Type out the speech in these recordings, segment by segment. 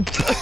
Nice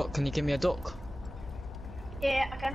Doc, can you give me a doc? Yeah, I can.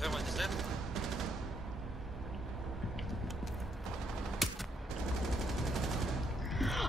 Herman is dead.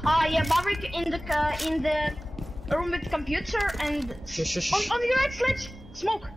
Ah, yeah, Maverick in the uh, in the room with computer and Shush, shush, on, shush. on your right sledge, smoke.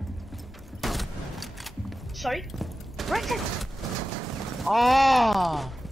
Sorry, right side. Ah! Nice.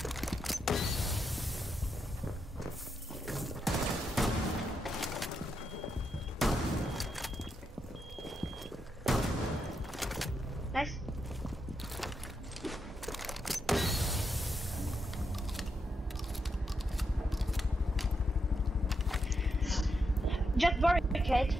Just barricade,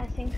I think.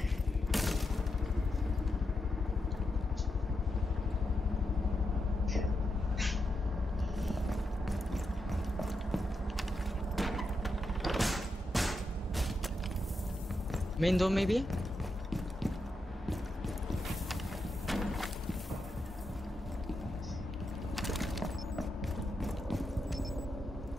Main door maybe?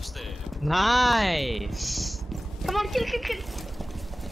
Upstairs. Nice! Come on, kill, kill, kill.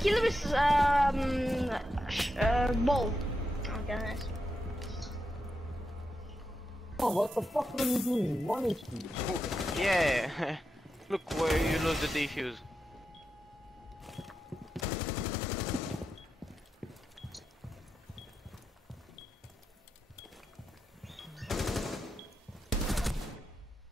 Kill with um uh, ball. Okay, nice. Oh, what the fuck are you doing? One HP. Yeah. Look where you lose the defuse.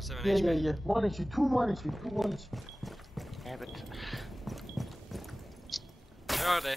7 Yeah, HP. yeah, yeah. One HP, two one HP, two one HP. Yeah, but Where are they?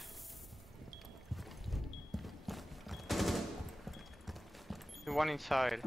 the one inside.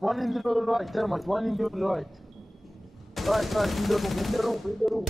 One in the right, Thermite, one in the right. Right, right, in the room, in the room, in the room.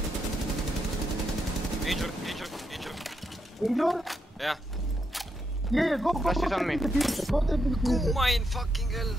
Injured, injured, injured. Injured? Yeah. Yeah, yeah, go, go, Flash go, is on take me. the pizza, go take the pizza. Mine fucking hell.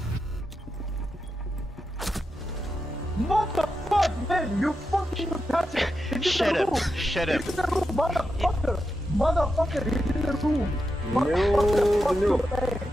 What the fuck, man? You fucking retarded. It's in Shut the up, room. shut up. It's in the room, motherfucker. Motherfucker, he's in the room. Motherfucker, fuck your man.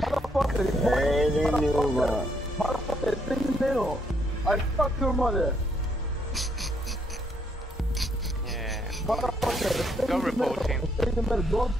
Motherfucker, he's Motherfucker, motherfucker, stay in the middle. I fuck your mother. Yeah. Motherfucker, stay Go in the report him. Stay in the middle. Don't,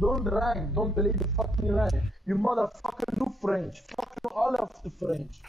don't rhyme. Don't believe the fucking rhyme. You motherfucker do French. Fuck you all of the French.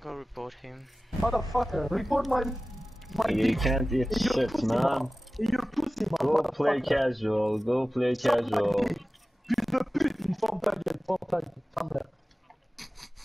Go report him. Motherfucker, report my my You dick can't eat in shit, pussy man. mouth. In your pussy, man. Go play casual, go play casual. Fils de pute, une forme ta gueule, forme ta gueule, ta mère.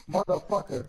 Motherfucker.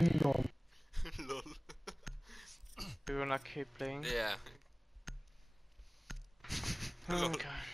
Mignon. Lol. We will not keep playing. Yeah. Oh my god.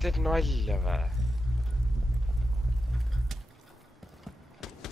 kas teed nalja vä?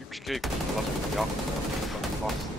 ükskõik, kui ma lasen jahu, ma lasen vastu.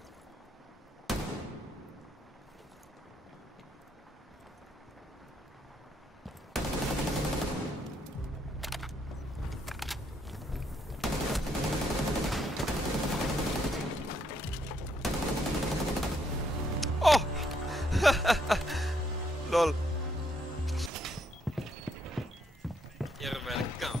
You're welcome.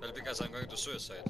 Well, because I'm going to suicide.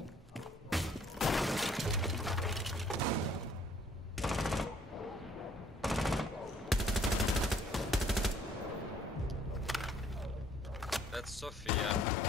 That's Sophia.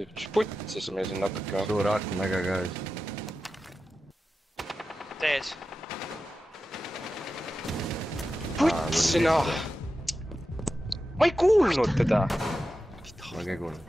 Üks putsis meil siin natuke. suur aken väga käes. tees. putsina. ma ei kuulnud teda. ma ka ei kuulnud.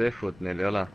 Defut neil ei ole.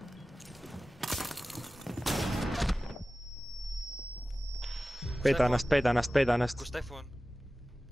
Peida ennast, peida ennast, peida ennast. kus Tehvu on?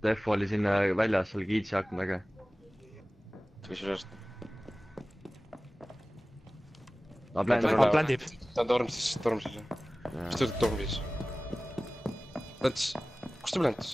Def oli siin väljas seal kiitsi akna taga. kusjuures Ta pländib. ta tormsis, tormsis. mis ta tormsis? plants, kus ta plants?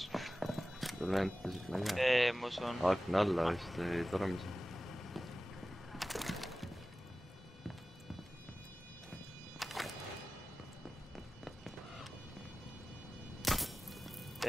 lentas, ma ei tea. on. akna alla vist ei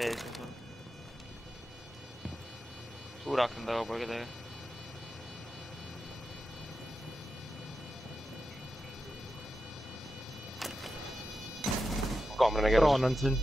tormis. tees on suure akna taga pole kedagi. kaamera nägi ära. droon on siin.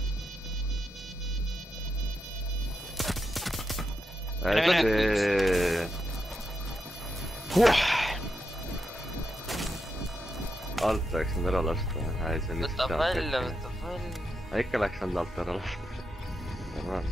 Mine, mine. edasi. alt oleks nüüd ära lasta. see võtab välja, võtab välja. ikka läks anda alt ära lasta. normaalne.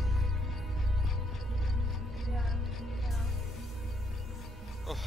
oh,